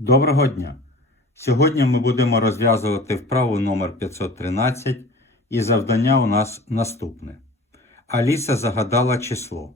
Доброго дня! Сьогодні ми будемо розв'язувати вправу номер 513 і завдання у нас наступне. Аліса загадала число.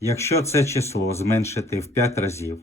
Якщо це число зменшити в 5 разів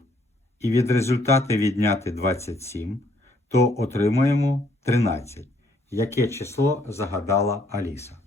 і від результату відняти 27, то отримуємо 13. Яке число загадала Аліса?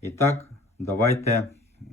І так, давайте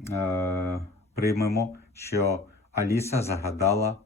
е, приймемо, що Аліса загадала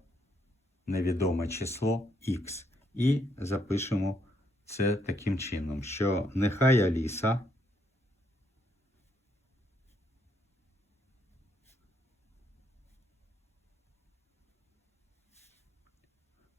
невідоме число Х. І запишемо це таким чином, що нехай Аліса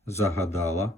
загадала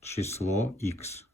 число Х.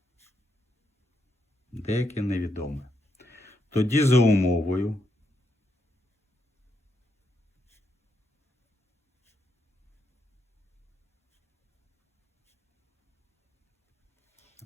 Деяке невідоме. Тоді за умовою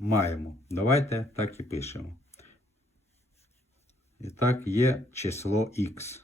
маємо. Давайте так і пишемо. І так, є число х.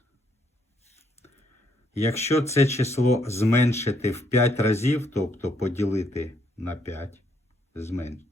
Якщо це число зменшити в 5 разів, тобто поділити на 5,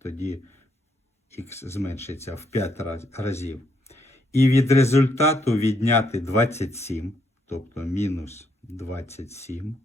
тоді х зменшиться в 5 разів. І від результату відняти 27, тобто мінус 27,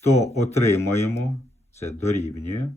то отримуємо, це дорівнює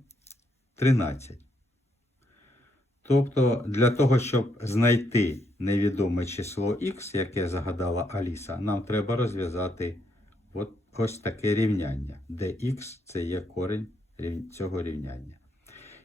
13. Тобто, для того, щоб знайти невідоме число х, яке загадала Аліса, нам треба розв'язати от ось таке рівняння, де х це є корень цього рівняння.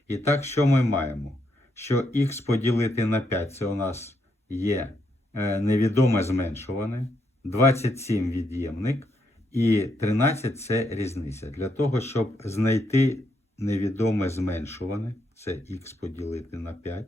І так, що ми маємо? Що х поділити на 5 це у нас є е, невідоме зменшуване, 27 від'ємник і 13 це різниця. Для того, щоб знайти невідоме зменшуване, це х поділити на 5.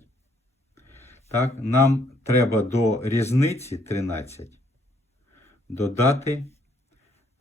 Так, нам треба до різниці 13 додати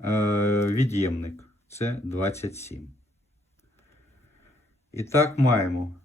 е, від'ємник. Це 27. І так маємо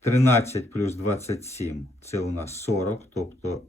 13 плюс 27 це у нас 40, тобто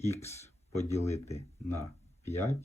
х поділити на 5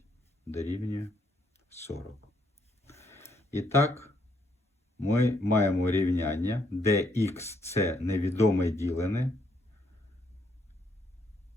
дорівнює 40. І так, ми маємо рівняння, де х це невідоме ділене,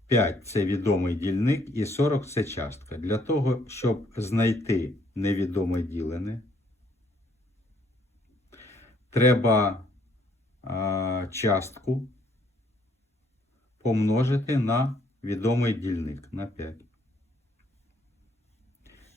5 це відомий дільник і 40 це частка. Для того, щоб знайти невідоме ділене, треба а, частку помножити на відомий дільник на 5.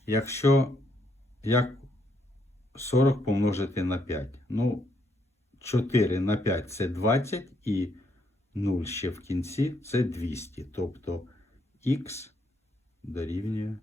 Якщо як 40 помножити на 5. Ну, 4 на 5 це 20 і 0 ще в кінці це 200. Тобто х дорівнює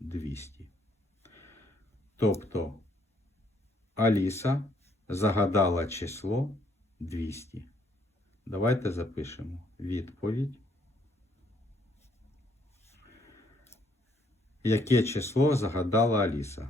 200. Тобто Аліса загадала число 200. Давайте запишемо відповідь. Яке число загадала Аліса?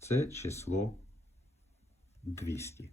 Це число 200.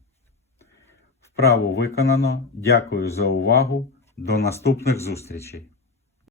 Вправо виконано. Дякую за увагу. До наступних зустрічей.